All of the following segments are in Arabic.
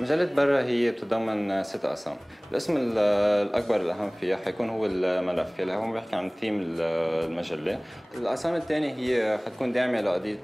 مجلة برا هي بتتضمن ست أقسام، القسم الأكبر الأهم فيها حيكون هو الملف. اللي هو بيحكي عن ثيم المجلة، الأقسام الثانية هي حتكون داعمة لقضية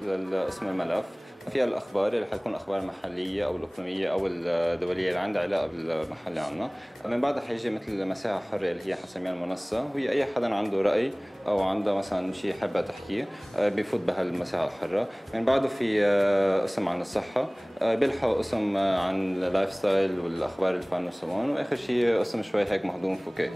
اسم الملف، فيها الأخبار اللي حتكون أخبار محليه أو الإقليمية أو الدولية اللي عندها علاقة بالمحل عنا من بعدها حيجي مثل المساحه الحره اللي هي حنسميها المنصة. وهي أي حدا عنده رأي أو عنده مثلا شيء حابة تحكيه آه، بفوت بهالمساحة الحرة. من بعده في آه، قسم عن الصحة. آه، بيلحق قسم عن ال lifestyle والأخبار الفن والسمون وآخر شيء قسم شوي هيك مهضوم فكاهي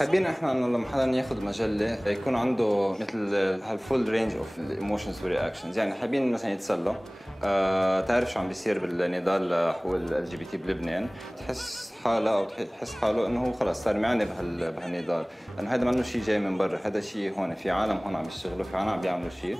حابين إحنا إنه لما حدا ياخذ مجلة يكون عنده مثل هال full range of ال emotions وال reactions يعني حابين مثلا يتسلى آه، تعرف شو عم بيصير بالنضال لحقوق ال LGBT بلبنان؟ تحس حالها أو تحس حاله إنه هو خلص صار معني بهال بهالنضال. لأنه هذا منه شيء جاي من برا هذا شيء هون في عالم هون عم يشتغلوا في عالم عم بيعملوا شيء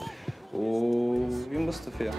وينبسطوا فيها.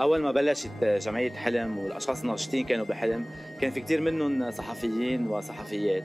أول ما بلشت جمعية حلم والأشخاص الناشطين كانوا بحلم كان في كثير منهم صحفيين وصحفيات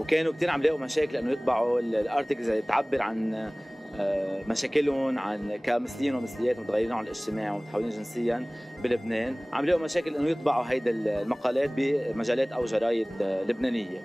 وكانوا كثير عم يلاقوا مشاكل إنه يطبعوا الارتكلز اللي بتعبر عن آه، مشاكلهم عن كمثليين ومثليات متغيرين عن الاجتماع ومتحولين جنسيا بلبنان عم يلاقوا مشاكل إنه يطبعوا هيدا المقالات بمجالات أو جرايد لبنانية.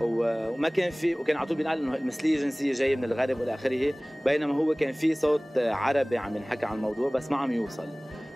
وما كان في وكان على طول بينقال إنه المثلية الجنسيه جاية من الغرب والى آخره بينما هو كان في صوت عربي عم ينحكى عن الموضوع بس ما عم يوصل.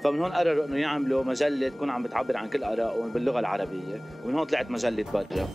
فمن هون قرروا إنه يعملوا مجلة تكون عم بتعبر عن كل آرائهم باللغة العربية ومن هون طلعت مجلة برا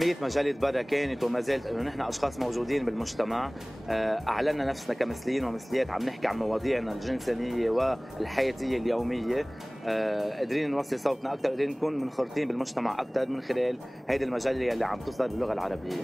أهمية مجلة برا كانت وما زالت إنه نحن أشخاص موجودين بالمجتمع. آه، أعلنا نفسنا كمثليين ومثليات عم نحكي عن مواضيعنا الجنسانية والحياتية اليومية. آه، قادرين نوصل صوتنا أكثر قادرين نكون منخرطين بالمجتمع أكثر من خلال هذه المجلة اللي عم تصدر باللغة العربية.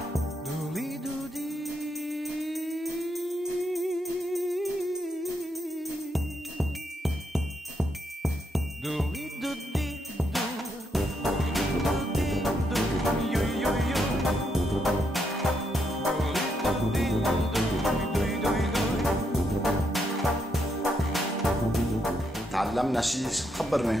تعلمنا شيء. خبرني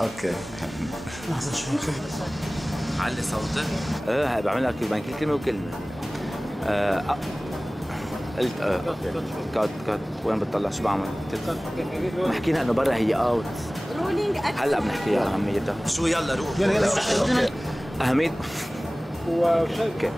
أوكي. لحظه شوي علي صوتك. إيه بعمل لك بين كل كلمة وكلمة. آه قلت آه كات كات وين بتطلع؟ شو بعمل؟ ما حكينا إنه برا هي اوت رولينج هلا بنحكيها أهميتها. شو يلا روح. يلا يلا اهميه أوكي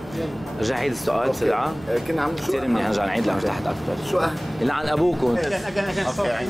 رجع عيد السؤال بسرعة كنا عم كثير منيح نرجع نعيد لأنه تحت أكثر شو اهم؟ اللي عن أبوكم. أوكي عيد.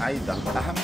عيد. اهم